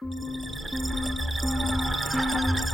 Thank you.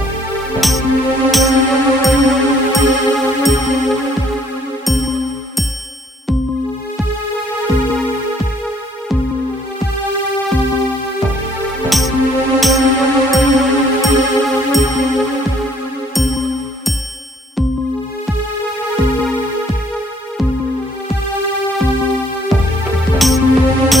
Música